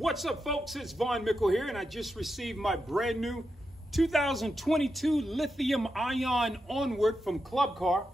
What's up, folks? It's Von Mickle here, and I just received my brand new 2022 lithium ion onward from Club Car.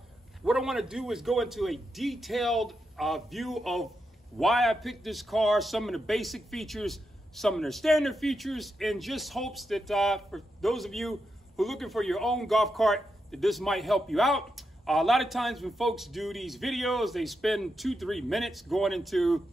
What I want to do is go into a detailed uh, view of why I picked this car, some of the basic features, some of the standard features, and just hopes that uh, for those of you who are looking for your own golf cart, that this might help you out. Uh, a lot of times when folks do these videos, they spend two, three minutes going into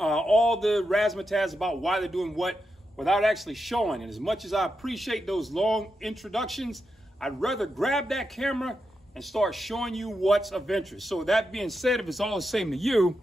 uh, all the razzmatazz about why they're doing what without actually showing. And as much as I appreciate those long introductions, I'd rather grab that camera and start showing you what's of interest. So that being said, if it's all the same to you,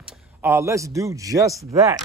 uh, let's do just that.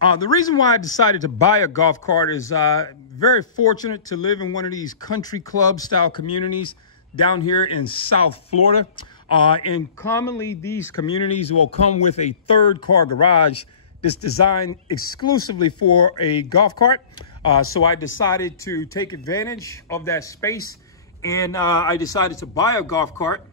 Uh, the reason why I decided to buy a golf cart is uh, very fortunate to live in one of these country club style communities down here in South Florida. Uh, and commonly, these communities will come with a third car garage that's designed exclusively for a golf cart. Uh, so I decided to take advantage of that space and uh, I decided to buy a golf cart.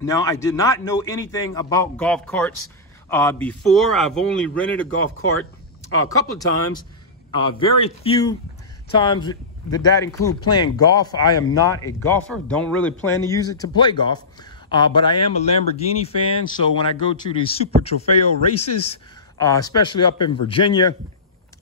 Now, I did not know anything about golf carts uh, before. I've only rented a golf cart a couple of times, uh, very few times did that include playing golf. I am not a golfer, don't really plan to use it to play golf. Uh, but I am a Lamborghini fan, so when I go to the Super Trofeo races, uh, especially up in Virginia,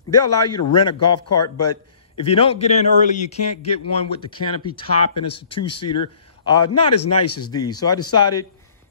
they'll allow you to rent a golf cart, but if you don't get in early, you can't get one with the canopy top, and it's a two-seater. Uh, not as nice as these. So I decided,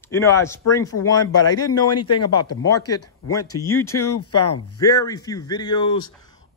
you know, I'd spring for one, but I didn't know anything about the market. Went to YouTube, found very few videos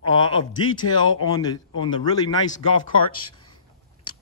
uh, of detail on the on the really nice golf carts.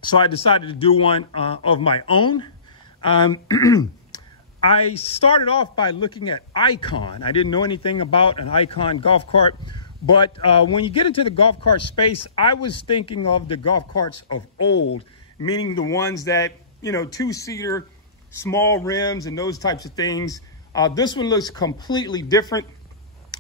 So I decided to do one uh, of my own. Um, I started off by looking at Icon. I didn't know anything about an Icon golf cart, but uh, when you get into the golf cart space, I was thinking of the golf carts of old, meaning the ones that, you know, two-seater, small rims and those types of things. Uh, this one looks completely different.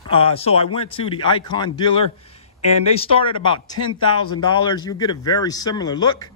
Uh, so I went to the Icon dealer and they start at about $10,000. You'll get a very similar look.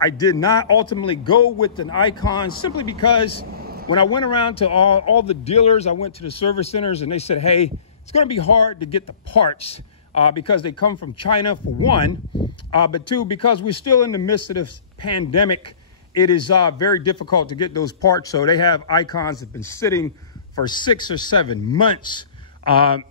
I did not ultimately go with an Icon simply because when I went around to all, all the dealers, I went to the service centers and they said, hey, it's going to be hard to get the parts uh, because they come from China for one, uh, but two, because we're still in the midst of this pandemic, it is uh, very difficult to get those parts. So they have icons that have been sitting for six or seven months. Um,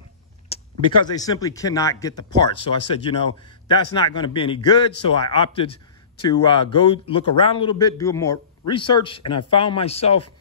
because they simply cannot get the parts. So I said, you know, that's not going to be any good. So I opted to uh, go look around a little bit, do more research, and I found myself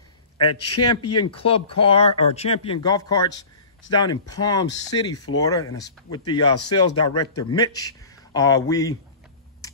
at Champion Club Car or Champion Golf Carts. It's down in Palm City, Florida, and it's with the uh, sales director, Mitch. Uh, we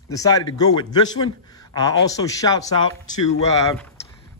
decided to go with this one. Uh, also, shouts out to uh,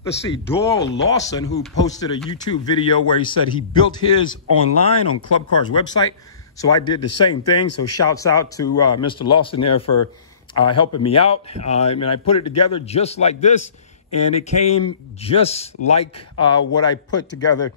let's see, Doyle Lawson, who posted a YouTube video where he said he built his online on Club Car's website. So I did the same thing. So shouts out to uh, Mr. Lawson there for uh, helping me out. Uh, and I put it together just like this. And it came just like uh, what I put together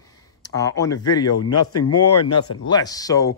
uh, on the video. Nothing more, nothing less. So,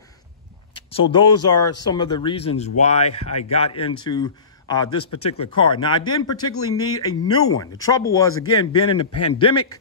so those are some of the reasons why I got into uh, this particular car. Now, I didn't particularly need a new one. The trouble was, again, being in the pandemic,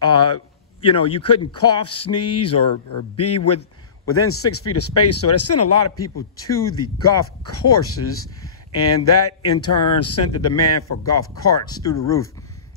uh, you know, you couldn't cough, sneeze, or, or be with within six feet of space. So that sent a lot of people to the golf courses. And that in turn sent the demand for golf carts through the roof.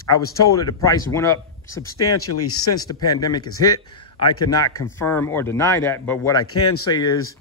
I was told that the price went up substantially since the pandemic has hit. I cannot confirm or deny that. But what I can say is,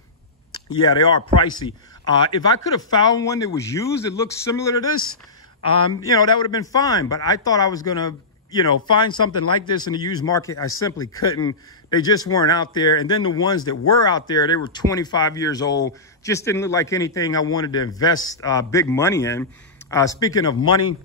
yeah, they are pricey. Uh, if I could have found one that was used that looks similar to this, um, you know, that would have been fine. But I thought I was going to, you know, find something like this in the used market. I simply couldn't. They just weren't out there. And then the ones that were out there, they were 25 years old. Just didn't look like anything I wanted to invest uh, big money in. Uh, speaking of money,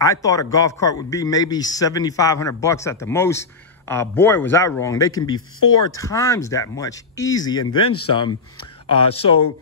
I thought a golf cart would be maybe 7,500 bucks at the most. Uh, boy, was I wrong. They can be four times that much easy and then some. Uh, so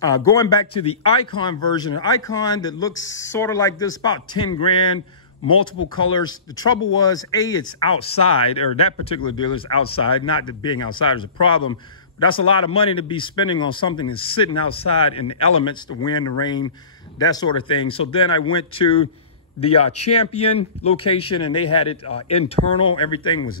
uh, going back to the Icon version, an Icon that looks sort of like this, about 10 grand, multiple colors. The trouble was, A, it's outside, or that particular dealer is outside. Not that being outside is a problem, but that's a lot of money to be spending on something that's sitting outside in the elements, the wind, the rain, that sort of thing. So then I went to the uh, champion location and they had it uh, internal. Everything was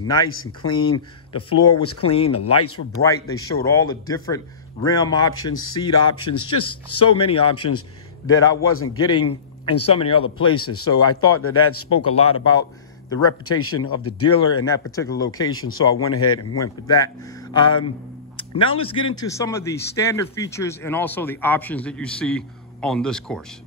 nice and clean. The floor was clean. The lights were bright. They showed all the different rim options, seat options, just so many options that I wasn't getting in so many other places. So I thought that that spoke a lot about the reputation of the dealer in that particular location. So I went ahead and went for that. Um, now let's get into some of the standard features and also the options that you see on this course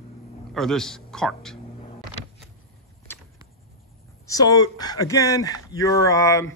or this cart. So again, your, um,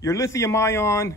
your lithium ion,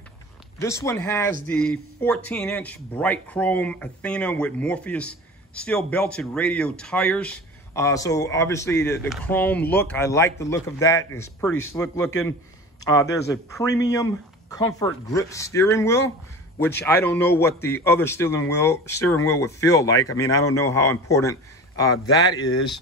this one has the 14 inch bright chrome Athena with Morpheus steel belted radial tires. Uh, so obviously the, the, chrome look, I like the look of that. It's pretty slick looking. Uh, there's a premium comfort grip steering wheel, which I don't know what the other steering wheel, steering wheel would feel like. I mean, I don't know how important uh, that is.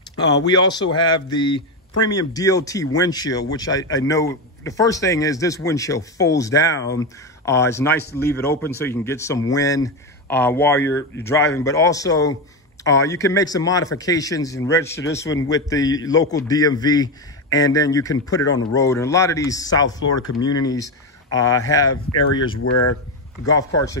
Uh, we also have the premium DLT windshield, which I, I know the first thing is this windshield folds down. Uh, it's nice to leave it open so you can get some wind uh, while you're, you're, driving, but also uh, you can make some modifications and register this one with the local DMV, and then you can put it on the road. And a lot of these South Florida communities uh, have areas where golf carts are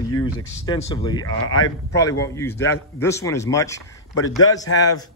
used extensively. Uh, I probably won't use that this one as much, but it does have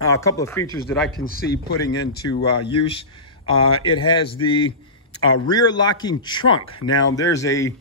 uh, a couple of features that I can see putting into uh, use. Uh, it has the uh, rear locking trunk. Now there's a,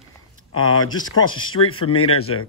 uh, just across the street from me, there's a,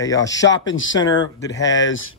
a uh, shopping center that has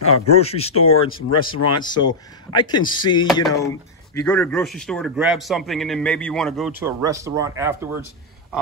a grocery store and some restaurants. So I can see, you know, if you go to a grocery store to grab something and then maybe you want to go to a restaurant afterwards,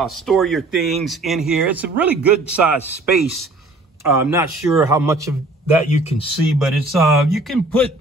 store your things in here. It's a really good size space. I'm not sure how much of that you can see, but it's, uh, you can put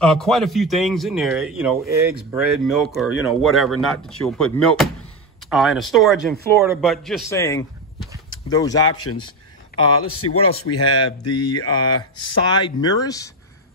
uh, quite a few things in there, you know, eggs, bread, milk, or, you know, whatever. Not that you'll put milk uh, in a storage in Florida, but just saying those options. Uh, let's see what else we have. The uh, side mirrors,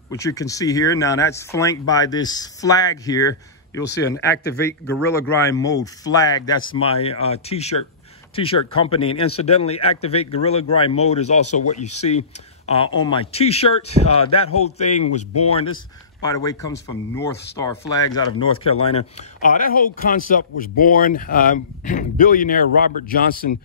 which you can see here. Now that's flanked by this flag here. You'll see an Activate Gorilla Grind Mode flag. That's my uh, t-shirt t-shirt company. And incidentally, Activate Gorilla Grind Mode is also what you see uh, on my t-shirt. Uh, that whole thing was born. This, by the way, comes from North Star Flags out of North Carolina. Uh, that whole concept was born. Um, billionaire Robert Johnson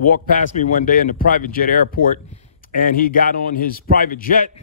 walked past me one day in the private jet airport and he got on his private jet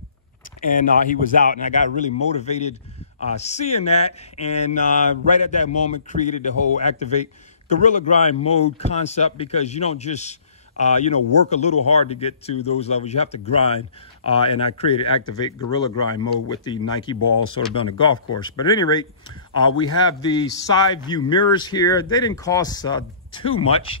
and uh, he was out and I got really motivated uh, seeing that and uh, right at that moment created the whole activate gorilla grind mode concept because you don't just uh, you know, work a little hard to get to those levels. You have to grind. Uh, and I created Activate Gorilla Grind mode with the Nike ball sort of on a golf course. But at any rate, uh, we have the side view mirrors here. They didn't cost uh, too much.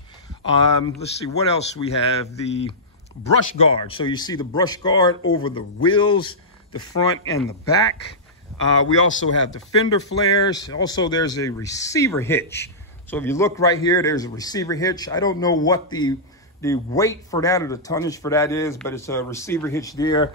Um, let's see what else we have. The brush guard. So you see the brush guard over the wheels, the front and the back. Uh, we also have the fender flares. Also, there's a receiver hitch. So if you look right here, there's a receiver hitch. I don't know what the the weight for that or the tonnage for that is, but it's a receiver hitch there.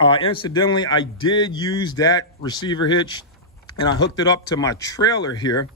Uh, incidentally, I did use that receiver hitch and I hooked it up to my trailer here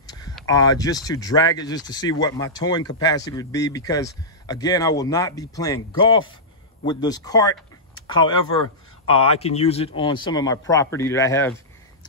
uh, just to drag it, just to see what my towing capacity would be because again, I will not be playing golf with this cart. However, uh, I can use it on some of my property that I have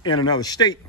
in another state.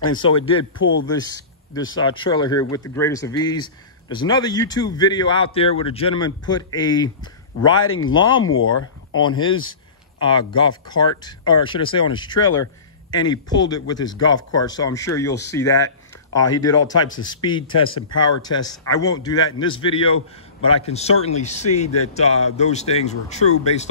And so it did pull this, this uh, trailer here with the greatest of ease. There's another YouTube video out there where a gentleman put a riding lawnmower on his uh, golf cart, or should I say on his trailer, and he pulled it with his golf cart. So I'm sure you'll see that. Uh, he did all types of speed tests and power tests. I won't do that in this video, but I can certainly see that uh, those things were true based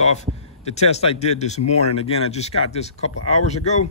off the test I did this morning. Again, I just got this a couple hours ago.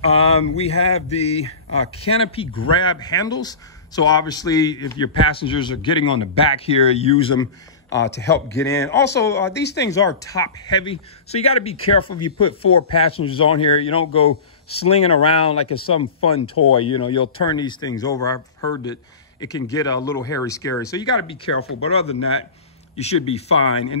Um, we have the uh, canopy grab handles. So obviously, if your passengers are getting on the back here, use them uh, to help get in. Also, uh, these things are top heavy, so you got to be careful if you put four passengers on here. You don't go slinging around like it's some fun toy. You know, you'll turn these things over. I've heard that it can get a little hairy scary, so you got to be careful. But other than that, you should be fine. And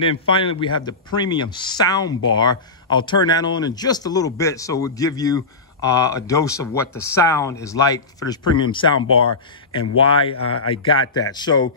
then finally, we have the premium sound bar. I'll turn that on in just a little bit, so we'll give you uh, a dose of what the sound is like for this premium sound bar and why uh, I got that. So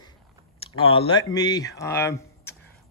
uh, let me uh,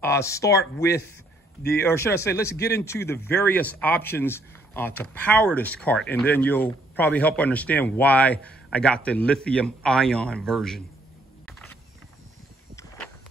uh, start with the, or should I say, let's get into the various options uh, to power this cart. And then you'll probably help understand why I got the lithium ion version.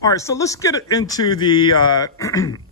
All right, so let's get into the uh,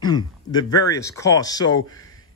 the various costs. So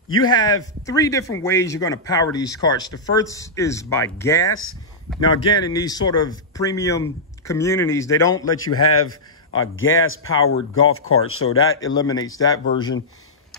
you have three different ways you're going to power these carts. The first is by gas. Now, again, in these sort of premium communities, they don't let you have a gas-powered golf cart, so that eliminates that version.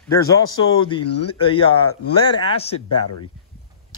There's also the uh, lead acid battery.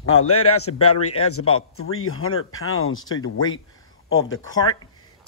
Uh, lead acid battery adds about 300 pounds to the weight of the cart.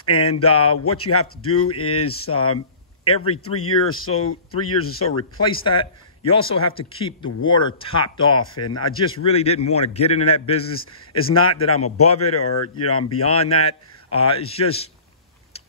And uh, what you have to do is um, every three years so, three years or so, replace that. You also have to keep the water topped off. And I just really didn't want to get into that business. It's not that I'm above it or, you know, I'm beyond that. Uh, it's just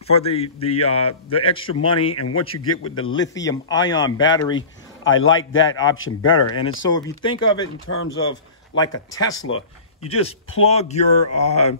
for the, the, uh, the extra money and what you get with the lithium ion battery, I like that option better. And so if you think of it in terms of like a Tesla, you just plug your, uh,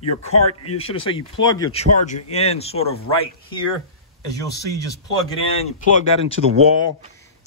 your cart, you should have said you plug your charger in sort of right here. As you'll see, you just plug it in, you plug that into the wall.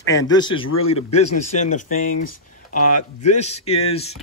And this is really the business end of things. Uh, this is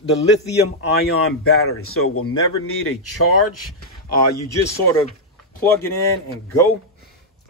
the lithium ion battery. So we'll never need a charge. Uh, you just sort of plug it in and go.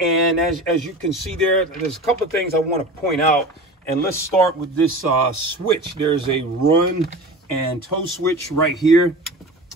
And as, as you can see there, there's a couple of things I want to point out. And let's start with this uh, switch. There's a run and tow switch right here.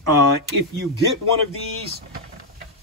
Uh, if you get one of these,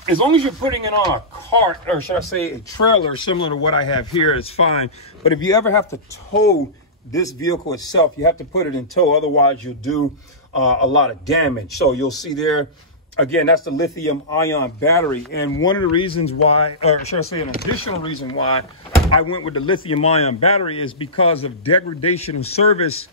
as long as you're putting it on a cart, or should I say a trailer similar to what I have here, it's fine. But if you ever have to tow this vehicle itself, you have to put it in tow. Otherwise, you'll do uh, a lot of damage. So you'll see there, again, that's the lithium ion battery. And one of the reasons why, or should I say an additional reason why I went with the lithium ion battery is because of degradation of service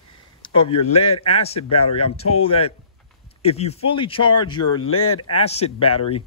of your lead acid battery. I'm told that if you fully charge your lead acid battery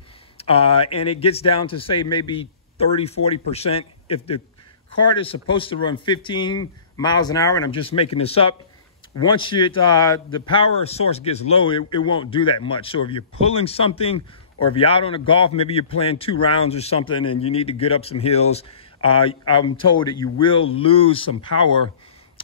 uh, and it gets down to say maybe 30, 40%, if the cart is supposed to run 15 miles an hour, and I'm just making this up, once it, uh, the power source gets low, it, it won't do that much. So if you're pulling something or if you're out on a golf, maybe you're playing two rounds or something and you need to get up some hills, uh, I'm told that you will lose some power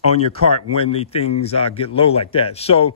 on your cart when the things uh, get low like that. So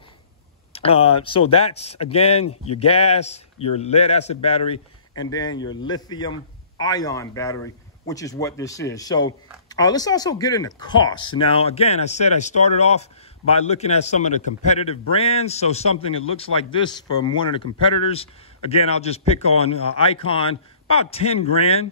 uh, so that's, again, your gas, your lead acid battery, and then your lithium ion battery, which is what this is. So uh, let's also get into costs. Now, again, I said I started off by looking at some of the competitive brands. So something that looks like this from one of the competitors. Again, I'll just pick on uh, Icon, about 10 grand.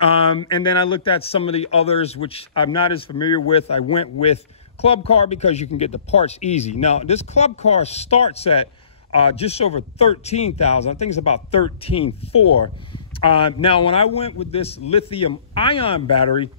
Um, and then I looked at some of the others, which I'm not as familiar with. I went with Club car because you can get the parts easy. Now, this club car starts at uh, just over 13,000. I think it's about 13.4. Uh, now, when I went with this lithium ion battery,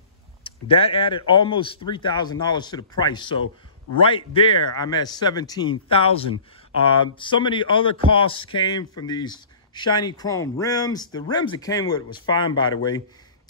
that added almost $3,000 to the price. So right there, I'm at 17,000. Um, some of the other costs came from these shiny chrome rims. The rims that came with it was fine, by the way.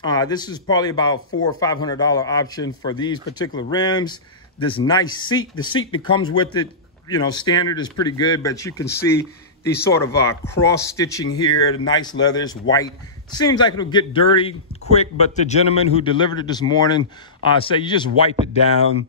Uh, this is probably about four or $500 option for these particular rims this nice seat. The seat that comes with it, you know, standard is pretty good, but you can see these sort of uh, cross stitching here, the nice leather white. Seems like it'll get dirty quick, but the gentleman who delivered it this morning uh, said you just wipe it down.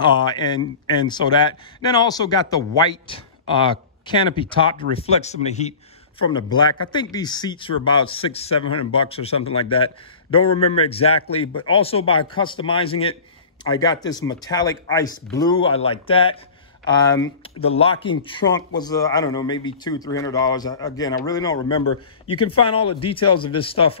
Uh, and, and so that, then also got the white uh, canopy top to reflect some of the heat from the black. I think these seats were about six, 700 bucks or something like that. Don't remember exactly, but also by customizing it, I got this metallic ice blue. I like that. Um, the locking trunk was, uh, I don't know, maybe two, three hundred dollars. Again, I really don't remember. You can find all the details of this stuff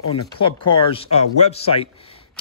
on the Club Cars uh, website.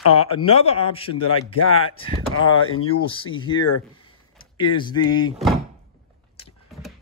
Uh, another option that I got, uh, and you will see here, is the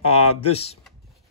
uh, this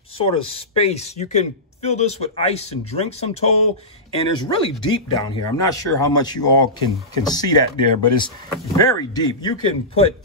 sort of space. You can fill this with ice and drink some toll and it's really deep down here. I'm not sure how much you all can, can see that there, but it's very deep. You can put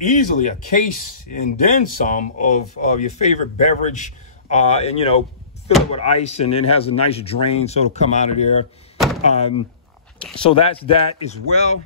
easily a case and then some of, of your favorite beverage uh, and, you know, fill it with ice and then has a nice drain so it'll come out of there. Um, so that's that as well.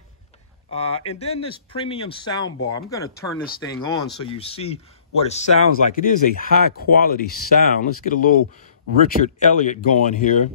Uh, and then this premium sound bar. I'm going to turn this thing on so you see what it sounds like. It is a high quality sound. Let's get a little Richard Elliott going here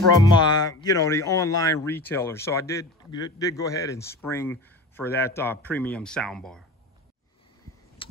from, uh, you know, the online retailer. So I did, did go ahead and spring for that uh, premium soundbar.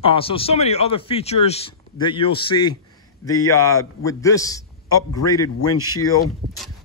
Uh, so, so many other features that you'll see. The uh, with this upgraded windshield,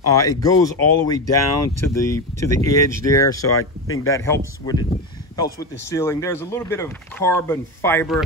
uh, it goes all the way down to the to the edge there. So I think that helps with it helps with the sealing. There's a little bit of carbon fiber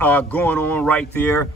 uh, going on right there.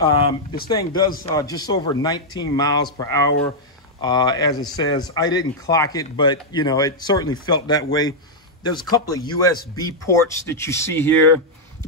Um, this thing does uh, just over 19 miles per hour. Uh, as it says, I didn't clock it, but you know, it certainly felt that way. There's a couple of USB ports that you see here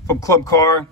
from Club Car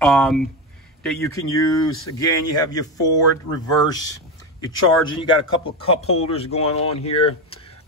um, that you can use. Again, you have your forward, reverse, your charging. You got a couple of cup holders going on here.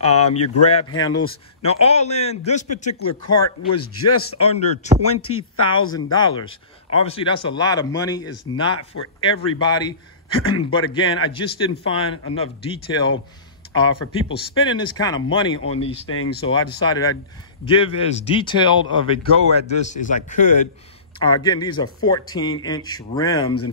Um, your grab handles. Now, all in, this particular cart was just under $20,000. Obviously, that's a lot of money. It's not for everybody. but again, I just didn't find enough detail uh, for people spending this kind of money on these things. So I decided I'd give as detailed of a go at this as I could. Uh, again, these are 14 inch rims. In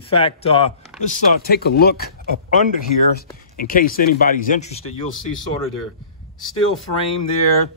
fact, uh, let's uh, take a look up under here in case anybody's interested. You'll see sort of their steel frame there.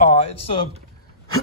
Uh, it's a,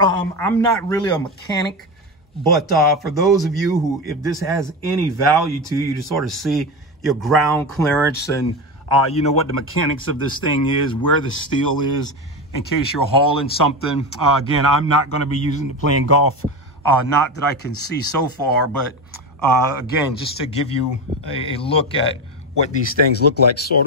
um, I'm not really a mechanic, but uh, for those of you who, if this has any value to you to sort of see your ground clearance and uh, you know what the mechanics of this thing is, where the steel is, in case you're hauling something. Uh, again, I'm not going to be using it playing golf. Uh, not that I can see so far, but uh, again, just to give you a, a, look at what these things look like, sort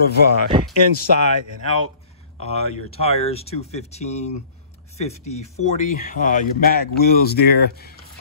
of uh, inside and out. Uh, your tires, 215, 50, 40, uh, your mag wheels there,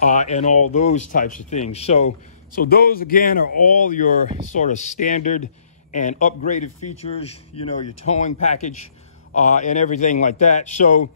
and all those types of things. So, so those again are all your sort of standard and upgraded features, you know, your towing package uh, and everything like that. So,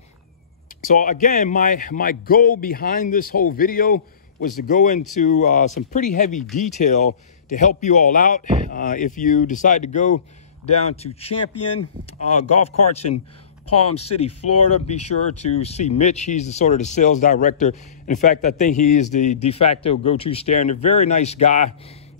so again, my, my goal behind this whole video was to go into uh, some pretty heavy detail to help you all out. Uh, if you decide to go down to Champion uh, Golf Carts in Palm City, Florida, be sure to see Mitch. He's the sort of the sales director. In fact, I think he is the de facto go-to standard. Very nice guy.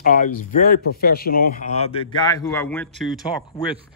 Uh, he was very professional. Uh, the guy who I went to talk with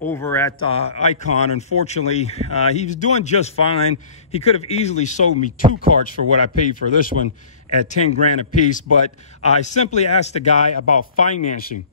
over at uh, Icon, unfortunately, uh, he was doing just fine. He could have easily sold me two carts for what I paid for this one at 10 grand a piece, but I simply asked the guy about financing.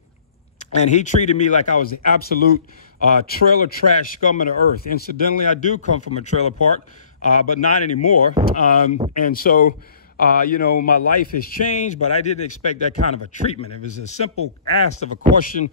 And he treated me like I was the absolute uh, trailer trash scum of the earth. Incidentally, I do come from a trailer park, uh, but not anymore. Um, and so uh, you know, my life has changed, but I didn't expect that kind of a treatment. It was a simple ask of a question.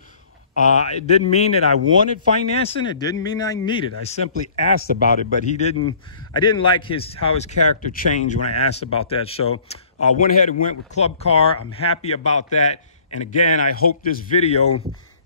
Uh, it didn't mean that I wanted financing. It didn't mean I needed. I simply asked about it, but he didn't. I didn't like his how his character changed when I asked about that. So I uh, went ahead and went with Club Car. I'm happy about that. And again, I hope this video,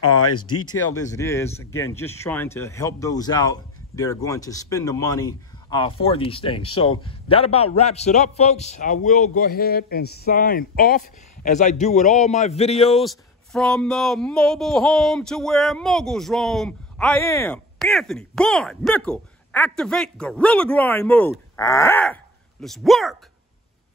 uh, as detailed as it is, again, just trying to help those out that are going to spend the money uh, for these things. So that about wraps it up, folks. I will go ahead and sign off as I do with all my videos from the mobile home to where moguls roam. I am Anthony Von Mickle. Activate Gorilla Grind mode. Ah, let's work.